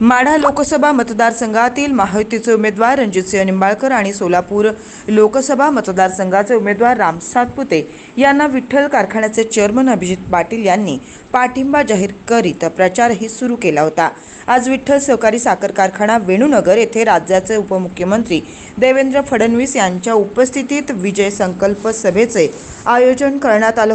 माढा लोकसभा मतदारसंघातील महायुतीचे उमेदवार रणजितसिंह निंबाळकर आणि सोलापूर लोकसभा मतदारसंघाचे उमेदवार राम सातपुते यांना विठ्ठल कारखान्याचे चेअरमन अभिजित पाटील यांनी पाठिंबा जाहीर करीत प्रचारही सुरू केला होता. आज विठ्ठल सहकारी साखर कारखाना वेणूनगर येथे राज्याचे उपमुख्यमंत्री देवेंद्र फडणवीस यांच्या उपस्थितीत विजय संकल्प सभेचे आयोजन करण्यात आलं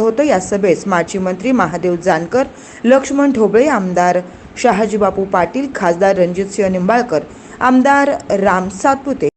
होतं. या सभेस माजी मंत्री महादेव जानकर लक्ष्मण ढोबळे आमदार शहाजीबापू पाटील खासदार रणजितसिंह निंबाळकर आमदार राम सातपुते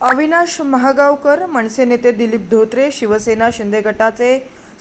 अविनाश महागावकर मनसे नेते दिलीप धोत्रे शिवसेना शिंदे गटाचे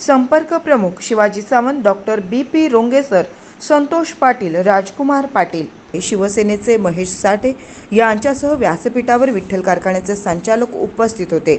संपर्क प्रमुख Shivaji Sawant doctor B P Ronge sir Santosh Patil Rajkumar Patil शिवसेनेचे महेश साठे यांच्यासह व्यासपीठावर विठ्ठल कारखान्याचे संचालक उपस्थित होते.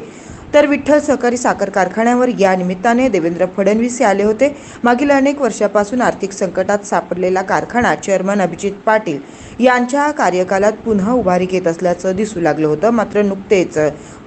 तर विठ्ठल सहकारी साखर कारखान्यावर या निमित्ताने देवेंद्र फडणवीस हे आले होते. मागील अनेक वर्षापासून आर्थिक संकटात सापडलेला कारखाना चेअरमन अभिजित पाटील यांच्या कार्यकालात पुन्हा उभारी घेत असल्याचं दिसू लागलं होतं. मात्र नुकतेच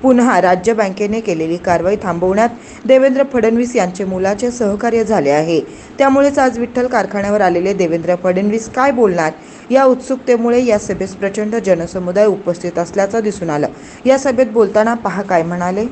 पुन्हा राज्य बँकेने केलेली कारवाई थांबवण्यात देवेंद्र फडणवीस यांचे मुलाचे सहकार्य झाले आहे. त्यामुळेच आज विठ्ठल कारखान्यावर आलेले देवेंद्र फडणवीस काय बोलणार? या उत्सुकतेमुळे या सभेस प्रचंड जनसमुदाय उपस्थित असल्याचं दिसून आलं. या सभेत बोलताना पहा काय म्हणाले?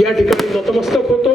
या ठिकाणी नतमस्तक होतो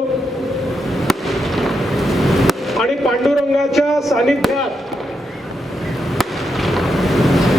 आणि पांडुरंगाच्या सानिध्यात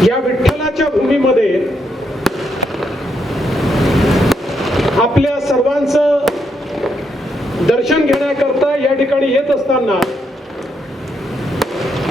या विठ्ठलाच्या भूमीमध्ये आपल्या सर्वांचं दर्शन घेण्याकरता या ठिकाणी येत असताना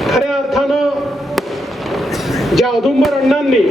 खऱ्या अर्थानं ज्या औदुंबर अण्णांनी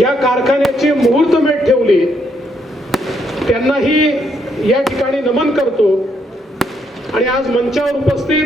या कारखान्याची मुहूर्तमेढ ठेवली त्यांनाही या ठिकाणी नमन करतो आणि आज मंचावर उपस्थित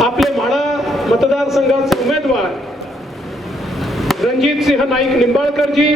आपले म्हाडा मतदारसंघाचे उमेदवार रणजित सिंह नाईक निंबाळकरजी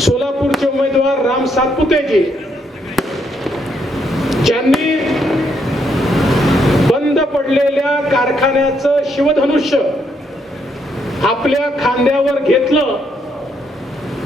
सोलापूरचे उमेदवार राम सातपुतेजी ज्यांनी बंद पडलेल्या कारखान्याचं शिवधनुष्य आपल्या खांद्यावर घेतलं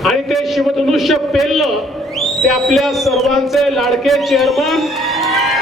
आणि ते शिवधनुष्य पेललं ते आपल्या सर्वांचे लाडके चेअरमन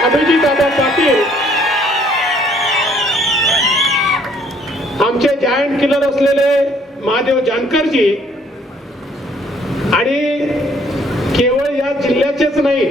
अभिजित आबा पाटील. आमचे जायंट किलर असलेले महादेव जानकरजी आणि केवळ या जिल्ह्याचेच नाही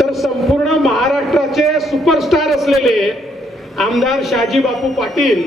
तर संपूर्ण महाराष्ट्राचे सुपरस्टार असलेले आमदार Shahaji Bapu Patil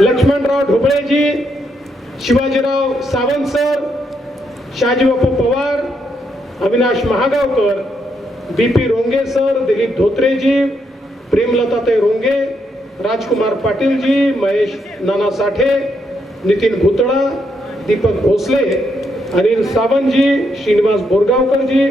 Laxmanrao Dhobleji Shivajirao Sawant sir Shajibapu Pawar Avinash Mahagaonkar B P Ronge sir Dilip Dhotreji Premlatatai Ronge Rajkumar Patilji Mahesh Nana Sathe Nitin Bhutala Deepak Bhosale Anil Sawantji Shrinivas Borgaonkarji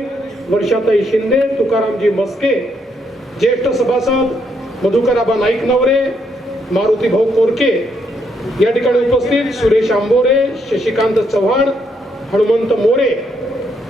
Varshatai Shinde Tukaramji Maske ज्येष्ठ सभासद मधुकराबा नाईक नवरे मारुती भाऊ कोरके. या ठिकाणी उपस्थित सुरेश आंबोरे शशिकांत चव्हाण हनुमंत मोरे.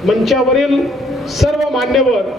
मंचावरील सर्व मान्यवर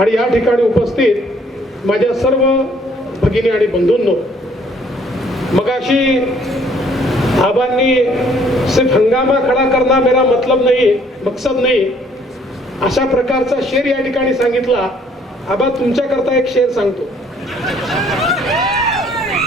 आणि या ठिकाणी उपस्थित माझ्या सर्व भगिनी आणि बंधूंनो मगाशी आबांनी सिर्फ हंगामा खडा करना मेरा मतलब नाही मकसद नाही अशा प्रकारचा शेर या ठिकाणी सांगितला आबा तुमच्याकरता एक शेर सांगतो.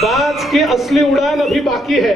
बाज की असली उड़ान अभी बाकी है.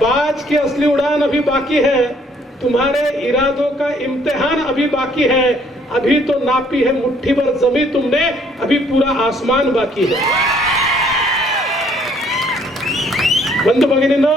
बाज की असली उड़ान अभी बाकी है. तुम्हारे इरादों का इम्तिहान अभी बाकी है। अभी तो नापी है मुट्ठी भर जमी तुमने अभी पूरा आसमान बाकी है। बंधू भगिनीनो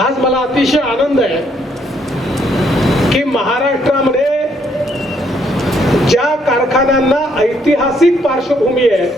आज मला अतिशय आनंद आहे की महाराष्ट्रामध्ये ज्या कारखान्यांना ऐतिहासिक पार्श्वभूमी आहे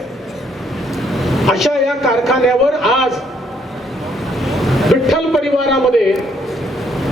अशा या कारखान्यावर आज विठ्ठल परिवारामध्ये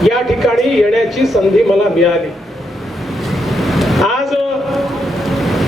या ठिकाणी येण्याची संधी मला मिळाली. आज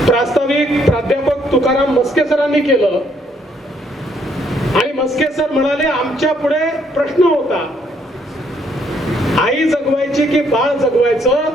प्रास्ताविक प्राध्यापक तुकाराम मस्के सरांनी केलं. आणि मस्के सर म्हणाले आमच्या पुढे प्रश्न होता. आई जगवायची की बाळ जगवायचं?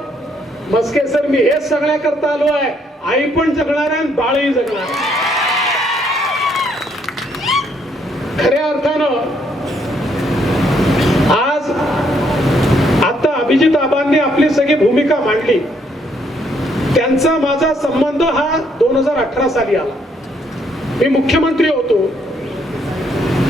मस्के सर मी हेच सगळ्याकरता आलो आहे. आई पण जगणार आहे आणि बाळही जगणार खऱ्या अर्थानं आज आता अभिजित आबांनी आपली सगळी भूमिका मांडली. त्यांचा माझा संबंध हा दोन हजार अठरा साली आला. मी मुख्यमंत्री होतो.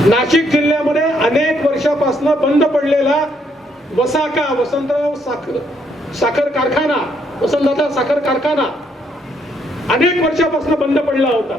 नाशिक जिल्ह्यामध्ये अनेक वर्षापासून बंद पडलेला वसाका वसंतराव साखर साखर कारखाना वसंतदादा साखर कारखाना अनेक वर्षापासून बंद पडला होता.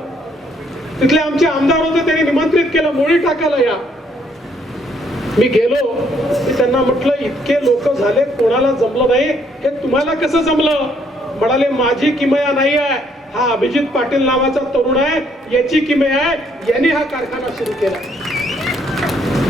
तिथले आमचे आमदार होते त्यांनी निमंत्रित केलं मोळी टाकायला या. मी गेलो. की त्यांना म्हटलं इतके लोक झाले कोणाला जमलं नाही? हे तुम्हाला कसं जमलं? म्हणाले माझी किमया नाही आहे. हा अभिजित पाटील नावाचा तरुण आहे. याची किमया आहे. यांनी हा कारखाना सुरू केला.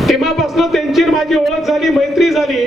तेव्हापासून त्यांची माझी ओळख झाली मैत्री झाली.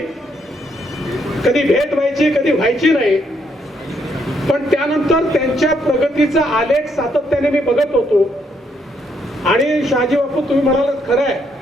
कधी भेट व्हायची कधी व्हायची नाही. पण त्यानंतर त्यांच्या प्रगतीचा आलेख सातत्याने मी बघत होतो. आणि शहाजी बापू तुम्ही म्हणालात खरं आहे.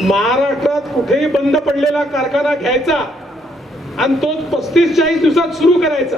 महाराष्ट्रात कुठेही बंद पडलेला कारखाना घ्यायचा आणि तो पस्तीस चाळीस दिवसात सुरू करायचा.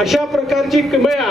अशा प्रकारची किमया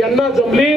यांना जमली.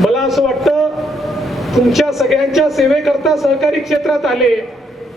मला असं वाटतं तुमच्या सगळ्यांच्या सेवेकरता सहकारी क्षेत्रात आले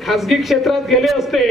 खासगी क्षेत्रात गेले असते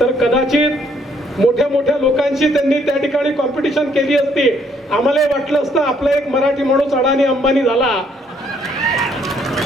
तर कदाचित मोठ्या मोठ्या लोकांशी त्यांनी त्या ठिकाणी कॉम्पिटिशन केली असती. आम्हालाही वाटलं असतं आपला एक मराठी माणूस अडाणी अंबानी झाला.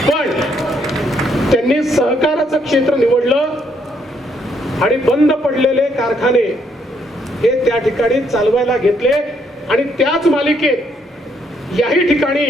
पण त्यांनी सहकाराचं क्षेत्र निवडलं आणि बंद पडलेले कारखाने हे त्या ठिकाणी चालवायला घेतले. आणि त्याच मालिकेत याही ठिकाणी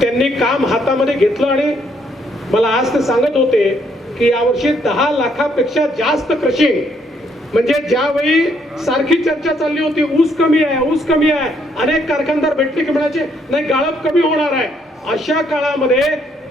त्यांनी काम हातामध्ये घेतलं आणि मला आज ते सांगत होते की यावर्षी दहा लाखापेक्षा जास्त क्रशिंग म्हणजे ज्यावेळी सारखी चर्चा चालली होती ऊस कमी आहे ऊस कमी आहे अनेक कारखानदार भेटले की म्हणायचे नाही गाळप कमी होणार आहे. अशा काळामध्ये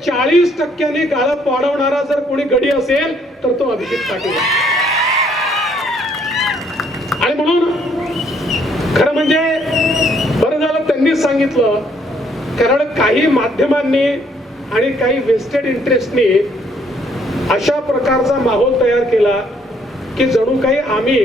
चाळीस टक्क्यांनी गाळप वाढवणारा जर कोणी गडी असेल तर तो अभिजित पाटील. आणि म्हणून खरं म्हणजे बरं झालं त्यांनीच सांगितलं कारण काही माध्यमांनी आणि काही वेस्टेड इंटरेस्टनी अशा प्रकारचा माहोल तयार केला की जणू काही आम्ही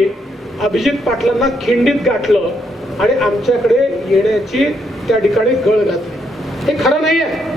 अभिजित पाटलांना खिंडीत गाठलं आणि आमच्याकडे येण्याची त्या ठिकाणी गळ घातली. हे खरं नाही आहे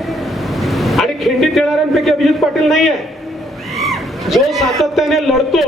आणि खिंडीत येणाऱ्यांपैकी अभिजित पाटील नाही आहे जो सातत्याने लढतो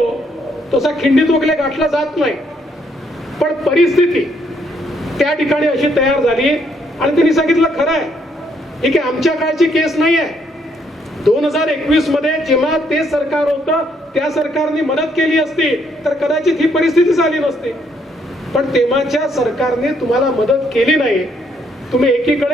तसा खिंडीत वगैरे गाठला जात नाही. पण परिस्थिती त्या ठिकाणी अशी तयार झाली आणि त्यांनी सांगितलं खरं आहे. ही की आमच्या काळची केस नाही आहे दोन हजार एकवीसमध्ये जेव्हा ते सरकार होतं त्या सरकारने मदत केली असती तर कदाचित ही परिस्थिती झाली नसती. पण तेव्हाच्या सरकारने तुम्हाला मदत केली नाही तुम्ही एकीकडे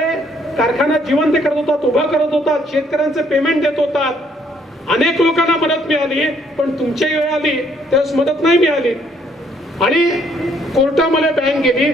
कारखाना जिवंत करत होतात उभा करत होतात शेतकऱ्यांचे पेमेंट देत होतात अनेक लोकांना मदत मिळाली पण तुमची वेळ आली त्यावेळेस मदत नाही मिळाली. आणि कोर्टामध्ये बँक गेली.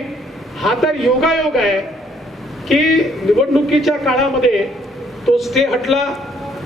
हा तर योगायोग आहे की निवडणुकीच्या काळामध्ये तो स्टे हटला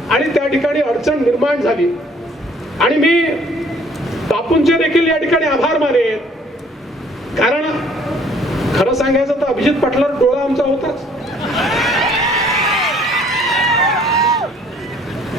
आणि त्या ठिकाणी अडचण निर्माण झाली. आणि मी बापूंचे देखील या ठिकाणी आभार मानेन. कारण खरं सांगायचं तर अभिजित पाटलावर डोळा आमचा होताच.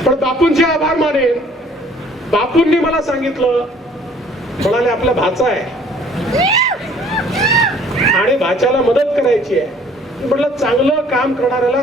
पण बापूंचे आभार मानेन. बापूंनी मला सांगितलं म्हणाले आपला भाचा आहे? आणि भाच्याला मदत करायची आहे. म्हटलं चांगलं काम करणाऱ्याला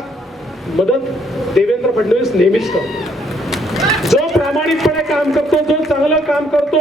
मदत देवेंद्र फडणवीस नेहमीच करतो. जो प्रामाणिकपणे काम करतो जो चांगलं काम करतो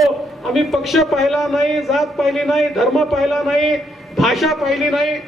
आम्ही पक्ष पाहिला नाही जात पाहिली नाही धर्म पाहिला नाही भाषा पाहिली नाही.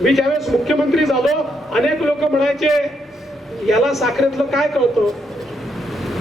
मी ज्यावेळेस मुख्यमंत्री झालो अनेक लोक म्हणायचे याला साखरेतलं काय कळतं?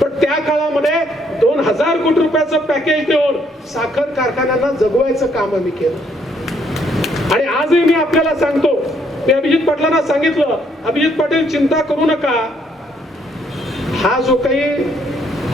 पण त्या काळामध्ये दोन हजार कोटी रुपयाचं पॅकेज देऊन साखर कारखान्यांना जगवायचं काम आम्ही केलं. आणि आजही मी आपल्याला सांगतो मी अभिजित पाटलांना सांगितलं अभिजित पाटील चिंता करू नका. हा जो काही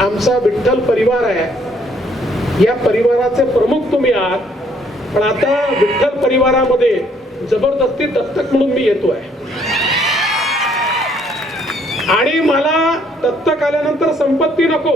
आमचा विठ्ठल परिवार आहे या परिवाराचे प्रमुख तुम्ही आहात पण आता विठ्ठल परिवारामध्ये जबरदस्ती दत्तक म्हणून मी येतोय. आणि मला दत्तक आल्यानंतर संपत्ती नको.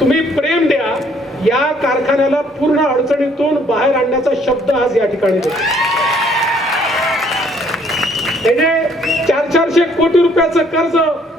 तुम्ही प्रेम द्या या कारखान्याला पूर्ण अडचणीतून बाहेर आणण्याचा शब्द आज या ठिकाणी त्याने चार चारशे कोटी रुपयाचं कर्ज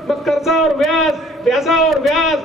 मग कर्जावर व्याज व्याजावर व्याज.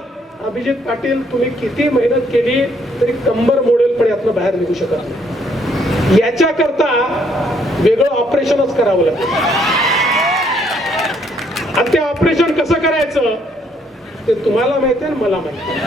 अभिजित पाटील तुम्ही किती मेहनत केली तरी कंबर मोडेल पण यातनं बाहेर निघू शकत नाही. याच्याकरता वेगळं ऑपरेशनच करावं लागतं आणि ते ऑपरेशन कसं करायचं? ते तुम्हाला माहिती आहे आणि मला माहिती आहे.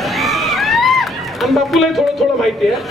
आणि बापूलाही थोडं थोडं माहिती आहे.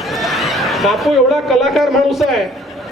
बापू एवढा कलाकार माणूस आहे.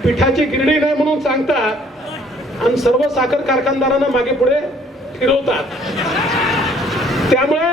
पिठाची गिरणी नाही म्हणून सांगतात. आणि सर्व साखर कारखानदारांना मागे पुढे फिरवतात. त्यामुळे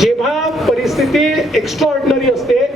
जेव्हा परिस्थिती एक्स्ट्रॉर्डनरी असते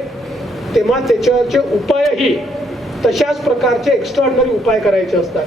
तेव्हा त्याच्यावरचे उपायही तशाच प्रकारचे एक्स्ट्रॉर्डनरी उपाय करायचे असतात.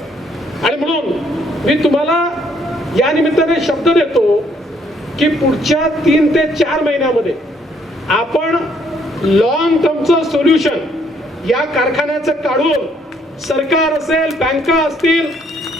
आणि म्हणून मी तुम्हाला या निमित्ताने शब्द देतो की पुढच्या तीन ते चार महिन्यामध्ये आपण लॉंग टर्मचं सोल्युशन या कारखान्याचं काढून सरकार असेल बँका असतील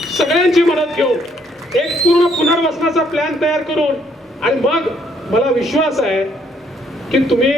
सगळ्यांची मदत घेऊन एक पूर्ण पुनर्वसनाचा प्लॅन तयार करून आणि मग मला विश्वास आहे की तुम्ही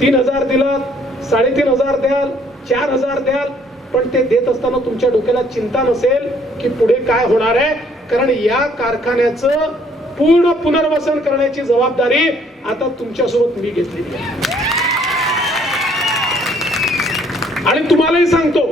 तीन हजार दिलात साडेतीन हजार द्याल चार हजार द्याल पण ते देत असताना तुमच्या डोक्याला चिंता नसेल की पुढे काय होणार आहे? कारण या कारखान्याचं पूर्ण पुनर्वसन करण्याची जबाबदारी आता तुमच्यासोबत मी घेतलेली आहे. आणि तुम्हालाही सांगतो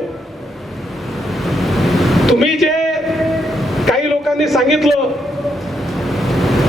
तुम्ही जे काही लोकांनी सांगितलं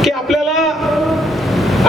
की आपल्याला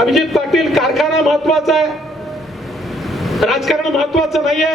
अभिजित पाटील कारखाना महत्त्वाचा आहे राजकारण महत्वाचं नाहीये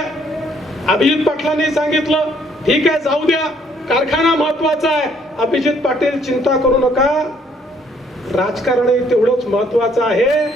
अभिजित पाटलांनी सांगितलं ठीक आहे जाऊ द्या. कारखाना महत्त्वाचा आहे. अभिजित पाटील चिंता करू नका. राजकारणही तेवढंच महत्वाचं आहे.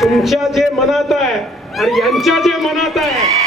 तुमच्या जे मनात आहे आणि यांच्या जे मनात आहे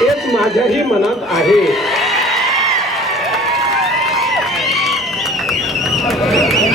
तेच माझ्याही मनात आहे.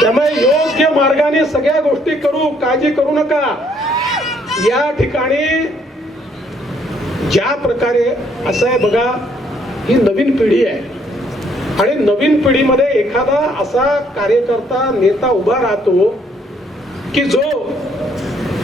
त्यामुळे योग्य मार्गाने सगळ्या गोष्टी करू काळजी करू नका. या ठिकाणी ज्या प्रकारे असं आहे बघा ही नवीन पिढी आहे. आणि नवीन पिढीमध्ये एखादा असा कार्यकर्ता नेता उभा राहतो की जो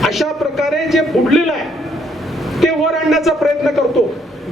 अशा प्रकारे जे बुडलेलं आहे ते वर आणण्याचा प्रयत्न करतो.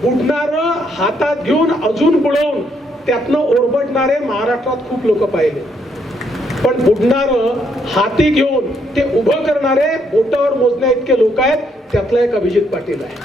बुडणार हातात घेऊन अजून बुडवून त्यातनं ओरबडणारे महाराष्ट्रात खूप लोक पाहिले. पण बुडणार हाती घेऊन ते उभं करणारे बोटावर मोजण्या इतके लोक आहेत त्यातला एक अभिजित पाटील आहे.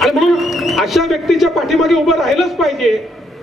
आणि म्हणून अशा व्यक्तीच्या पाठीमागे उभं राहिलंच पाहिजे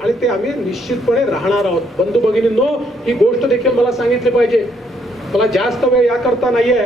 आणि ते आम्ही निश्चितपणे राहणार आहोत. बंधू भगिनींनो ही गोष्ट देखील मला सांगितली पाहिजे. मला जास्त वेळ याकरता नाहीये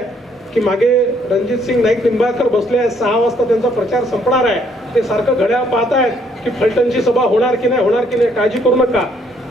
की मागे रणजित सिंग नाईक निंबाळकर बसले आहेत सहा वाजता त्यांचा प्रचार संपणार आहे. ते सारखं घड्याळ पाहतायत की फलटणची सभा होणार की नाही होणार की नाही काळजी करू नका.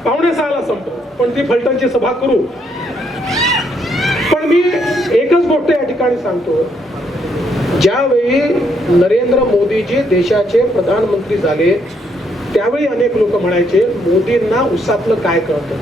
पावणे सहाला संपतो. पण ती फलटणची सभा करू. पण मी एकच गोष्ट या ठिकाणी सांगतो. ज्यावेळी नरेंद्र मोदीजी देशाचे प्रधानमंत्री झाले त्यावेळी अनेक लोक म्हणायचे मोदींना उसातलं काय कळतं?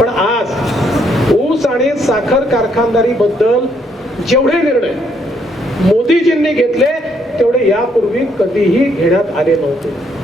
पण आज ऊस आणि साखर कारखानदारी बद्दल जेवढे निर्णय मोदीजींनी घेतले तेवढे यापूर्वी कधीही घेण्यात आले नव्हते.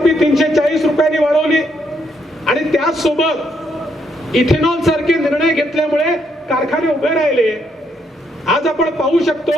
आज तीनशे चाळीस रुपयांनी वाढवली. आणि त्याचसोबत इथेनॉल सारखे निर्णय घेतल्यामुळे कारखाने उभे राहिले. आज आपण पाहू शकतो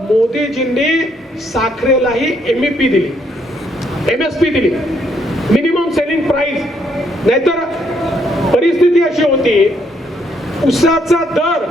मोदीजींनी साखरेलाही एमईपी दिली. एमएसपी दिली. मिनिमम सेलिंग प्राइस नाहीतर परिस्थिती अशी होती उसाचा दर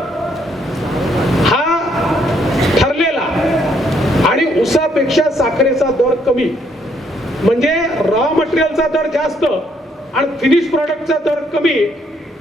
हा ठरलेला आणि उसापेक्षा साखरेचा दर कमी. म्हणजे रॉ मटेरियलचा दर जास्त आणि फिनिश प्रॉडक्टचा दर कमी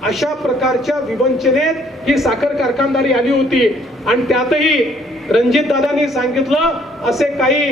अशा प्रकारच्या विवंचनेत ही साखर कारखानदारी आली होती. आणि त्यातही रणजित दादांनी सांगितलं असे काही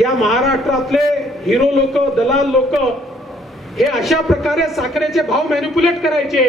या महाराष्ट्रातले हिरो लोक दलाल लोक हे अशा प्रकारे साखरेचे भाव मॅन्युप्युलेट करायचे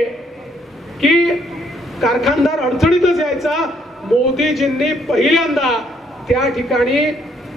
की कारखानदार अडचणीतच यायचा. मोदीजींनी पहिल्यांदा त्या ठिकाणी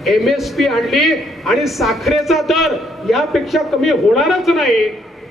एम एस पी आणली आणि साखरेचा दर यापेक्षा कमी होणारच नाही.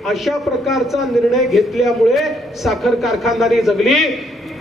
अशा प्रकारचा निर्णय घेतल्यामुळे साखर कारखानदारी जगली.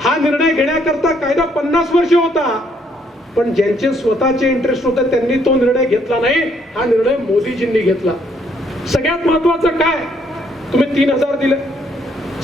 हा निर्णय घेण्याकरता कायदा पन्नास वर्ष होता. पण ज्यांचे स्वतःचे इंटरेस्ट होते त्यांनी तो निर्णय घेतला नाही. हा निर्णय मोदीजींनी घेतला. सगळ्यात महत्वाचं काय? तुम्ही तीन हजार दिले.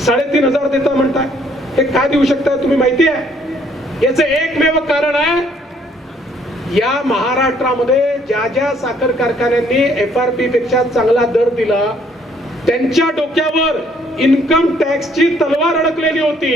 साडेतीन हजार देता म्हणताय. हे काय देऊ शकताय तुम्ही माहिती आहे? याचं एकमेव कारण आहे या महाराष्ट्रामध्ये ज्या ज्या साखर कारखान्यांनी एफ आर पी पेक्षा चांगला दर दिला त्यांच्या डोक्यावर इन्कम टॅक्सची तलवार अडकलेली होती.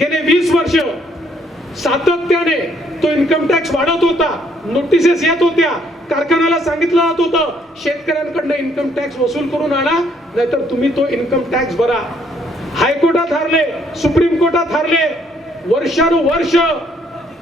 गेले वीस वर्ष सातत्याने तो इन्कम टॅक्स वाढत होता नोटिसेस येत होत्या कारखान्याला सांगितलं जात होतं शेतकऱ्यांकडनं इन्कम टॅक्स वसूल करून आणा नाहीतर तुम्ही तो इन्कम टॅक्स भरा. हायकोर्टात हारले सुप्रीम कोर्टात हारले वर्षानुवर्ष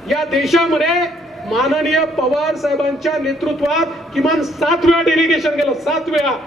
या देशामध्ये माननीय पवार साहेबांच्या नेतृत्वात किमान सात वेळा डेलिगेशन गेलं. सात वेळा.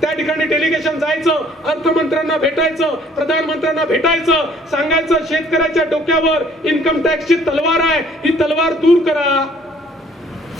त्या ठिकाणी डेलिगेशन जायचं अर्थमंत्र्यांना भेटायचं प्रधानमंत्र्यांना भेटायचं सांगायचं शेतकऱ्याच्या डोक्यावर इन्कम टॅक्सची तलवार आहे. ही तलवार दूर करा.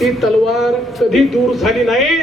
ती तलवार कधी दूर झाली नाही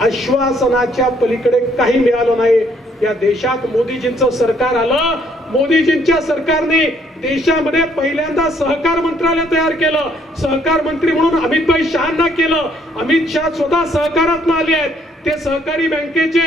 आश्वासनाच्या पलीकडे काही मिळालं नाही. या देशात मोदीजींचं सरकार आलं. मोदीजींच्या सरकारने देशामध्ये पहिल्यांदा सहकार मंत्रालय तयार केलं. सहकार मंत्री म्हणून अमितभाई शहांना केलं. अमित शहा स्वतः सहकारात आले आहेत. ते सहकारी बँकेचे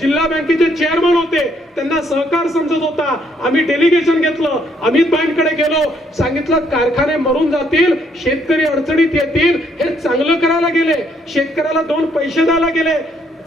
जिल्हा बँकेचे चेअरमन होते. त्यांना सहकार समजत होता. आम्ही डेलिगेशन घेतलं. अमित भाईंकडे गेलो. सांगितलं कारखाने मरून जातील शेतकरी अडचणीत येतील. हे चांगलं करायला गेले. शेतकऱ्याला दोन पैसे द्यायला गेले.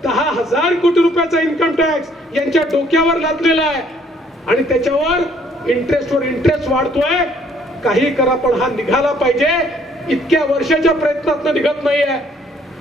दहा हजार कोटी रुपयाचा इन्कम टॅक्स यांच्या डोक्यावर लादलेला आहे. आणि त्याच्यावर इंटरेस्टवर इंटरेस्ट वाढतोय. काही करा पण हा निघाला पाहिजे. इतक्या वर्षाच्या प्रयत्नात निघत नाहीये.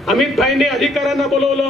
अमित भाईने अधिकाऱ्यांना बोलवलं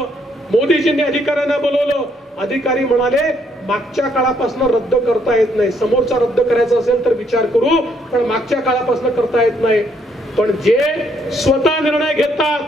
मोदीजींनी अधिकाऱ्यांना बोलवलं. अधिकारी म्हणाले मागच्या काळापासून रद्द करता येत नाही. समोरचा रद्द करायचा असेल तर विचार करू पण मागच्या काळापासून करता येत नाही. पण जे स्वतः निर्णय घेतात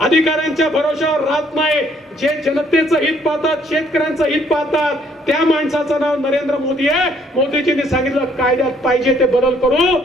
अधिकाऱ्यांच्या भरोशावर राहत नाही. जे जनतेचं हित पाहतात शेतकऱ्यांचं हित पाहतात त्या माणसाचं नाव नरेंद्र मोदी आहे. मोदीजींनी सांगितलं कायद्यात पाहिजे ते बदल करू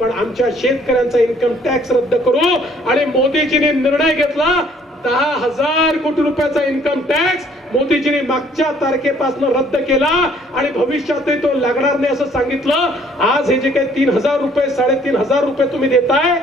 पण आमच्या शेतकऱ्यांचा इन्कम टॅक्स रद्द करू. आणि मोदीजींनी निर्णय घेतला दहा हजार कोटी रुपयाचा इन्कम टॅक्स मोदीजींनी मागच्या तारखेपासून रद्द केला. आणि भविष्यातही तो लागणार नाही असं सांगितलं. आज हे जे काही तीन हजार रुपये साडेतीन हजार रुपये तुम्ही देताय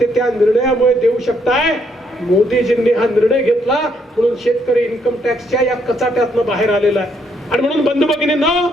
ते त्या निर्णयामुळे देऊ शकताय. मोदीजींनी हा निर्णय घेतला म्हणून शेतकरी इन्कम टॅक्सच्या या कचाट्यातनं बाहेर आलेला आहे. आणि म्हणून बंधू भगिनींनो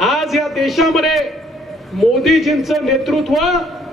आज या देशामध्ये मोदीजींचं नेतृत्व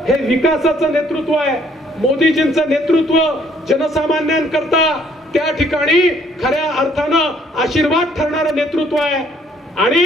हे विकासाचं नेतृत्व आहे. मोदीजींचं नेतृत्व जनसामान्यांकरता त्या ठिकाणी खऱ्या अर्थानं आशीर्वाद ठरणारं नेतृत्व आहे. आणि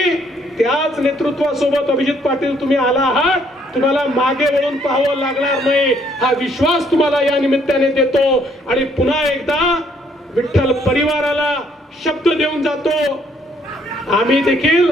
त्याच नेतृत्वासोबत अभिजित पाटील तुम्ही आला आहात. तुम्हाला मागे वळून पाहावं लागणार नाही. हा विश्वास तुम्हाला या निमित्ताने देतो. आणि पुन्हा एकदा विठ्ठल परिवाराला शब्द देऊन जातो. आम्ही देखील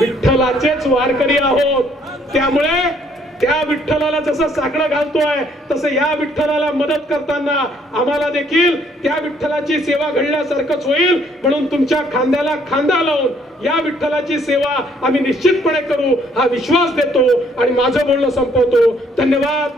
विठ्ठलाचेच वारकरी आहोत. त्यामुळे त्या विठ्ठलाला जसं साकडं घालतोय तसं या विठ्ठलाला मदत करताना आम्हाला देखील त्या विठ्ठलाची सेवा घडल्यासारखंच होईल म्हणून तुमच्या खांद्याला खांदा लावून या विठ्ठलाची सेवा आम्ही निश्चितपणे करू हा विश्वास देतो आणि माझं बोलणं संपवतो. धन्यवाद.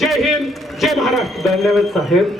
जय हिंद. जय महाराष्ट्र. धन्यवाद साहेब.